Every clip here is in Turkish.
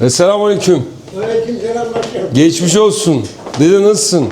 Esselamu Aleyküm. Aleykümselam başkanım. Geçmiş olsun. Dede nasılsın?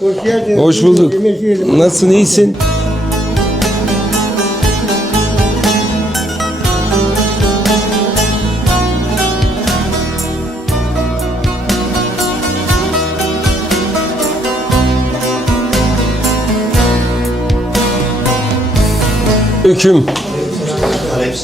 Hoş geldin. Hoş bulduk. Nasılsın, iyisin? Hüküm.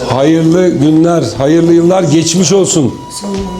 Hayırlı günler, hayırlı yıllar geçmiş olsun.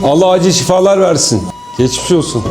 Allah acil şifalar versin. Geçmiş olsun.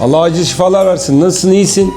Allah acil şifalar versin. Nasılsın, iyisin?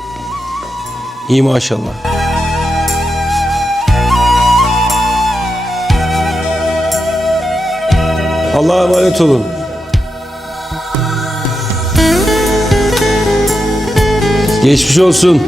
İyi maşallah. Allah'a emanet olun. Geçmiş olsun.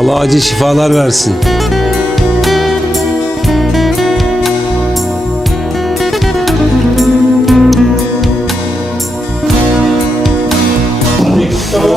Allah acil şifalar versin.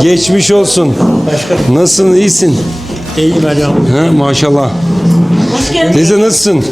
Geçmiş olsun. Nasılsın, iyisin? İyiyim elhamdülillah. Ha, maşallah. Hoş geldin. Teyze nasılsın?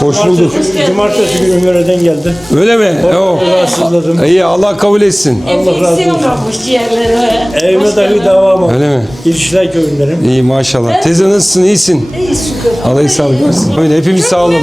Hoş bulduk. Cumartesi günü Ömer'den geldi. Öyle mi? E, o. Rahatsızladım. İyi Allah kabul etsin. Allah razı olsun. olmuş ciğerlere. Evime dahi davam var. Öyle mi? İlişkiler köyündenim. İyi maşallah. Teyze nasılsın? İyisin. İyi şükür. Allah sağlık versin. Öyle hepimiz sağ olalım.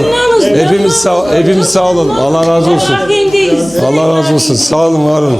Hepimiz sağ hepimiz sağ olalım. Allah razı olsun. Allah razı olsun. Sağ olun, var olun.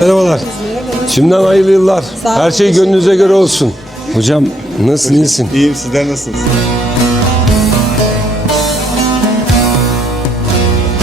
Merhabalar. Şimdiden hayırlı yıllar. Her şey gönlünüze göre olsun. Hocam nasılsın? iyisin? İyiyim sizler nasılsınız?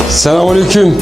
Selamünaleyküm.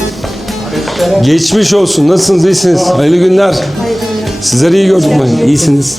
Geçmiş olsun. Nasılsınız? İyisiniz? Hayırlı günler. Sizleri iyi gördük mü? İyisiniz.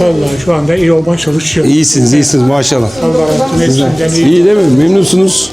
Vallahi şu anda iyi olmaya çalışıyorum. İyisiniz, iyisiniz maşallah. Allah'ın iyi. İyi değil mi? Memnunsunuz.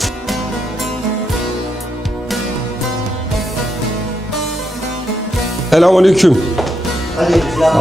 Selamünaleyküm.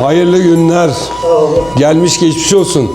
Hayırlı günler. Gelmiş geçmiş olsun.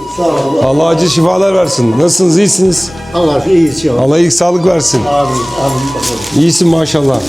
Allah acil şifalar versin. Nasılsınız? iyisiniz? Allah iyiyiz. Allah ilk sağlık versin. Amin. Amin. İyisin maşallah.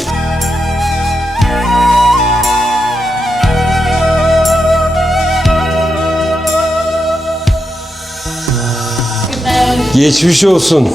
Geçmiş olsun.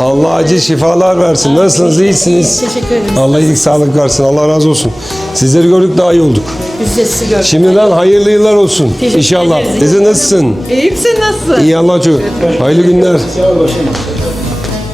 Allah acil şifalar versin. Nasılsınız? iyisiniz? Teşekkür ederim. Allah iyilik sağlık versin. Allah razı olsun. Sizleri gördük daha iyi olduk. Biz de sizi gördük. Şimdiden hayırlı yıllar olsun. Teşekkür İnşallah. ederiz. Teyze nasılsın? İyiyim sen nasılsın? İyi Allah çok. Hayırlı günler.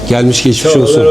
Gelmiş geçmiş olsun.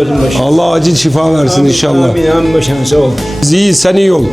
Allah acil şifa versin inşallah. Amin. Amin başkanım sağ ol. Biz iyiyiz, sen iyi ol.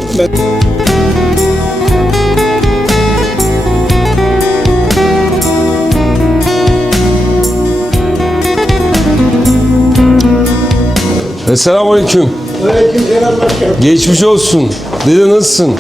Esselamu Aleyküm. Aleykümselam başkanım. Geçmiş olsun. Dede nasılsın?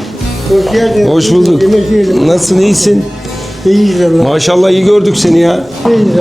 Hoş geldin. Hoş bulduk. Nasılsın, iyisin? İyiyiz Allah. Maşallah iyi gördük seni ya.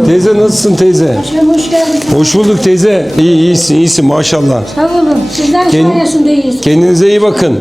Teyze nasılsın teyze? Hoş geldiniz. Hoş bulduk teyze. İyi, iyisin, iyisin maşallah. Sağ olun. Sizden Kend- sayesindeyiz. Kendinize iyi bakın.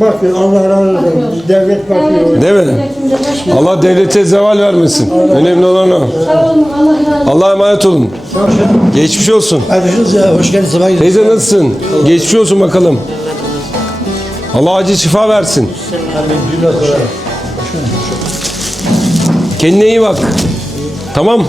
Bakın Allah razı olsun. Devlet bakıyor. Değil mi? Allah devlete zeval vermesin. Önemli olan o. Sağ olun. Allah razı olsun. Allah'a emanet olun. Geçmiş olsun. Arkadaşınız ya hoş geldiniz sabah gidelim. Teyze nasılsın? Geçmiş olsun bakalım. Allah acil şifa versin. Kendine iyi bak. Tamam.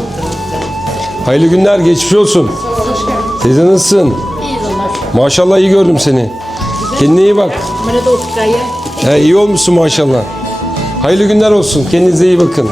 Hayırlı günler, geçmiş olsun. Teyze nasılsın? Maşallah iyi gördüm seni. Kendine iyi bak. Oturayım. He, iyi olmuşsun maşallah. Hayırlı günler olsun. Kendinize iyi bakın.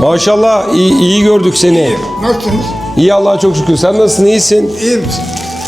Maşallah iyi, iyi gördük seni. Nasılsınız? İyi Allah'a çok şükür. Sen nasılsın? İyisin. İyi misin?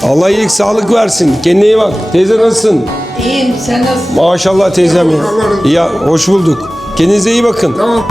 Allah iyilik sağlık versin. Kendine iyi bak. Teyze nasılsın? İyiyim sen nasılsın? Maşallah teyzem ya. İyi, hoş bulduk. Kendinize iyi bakın. Tamam.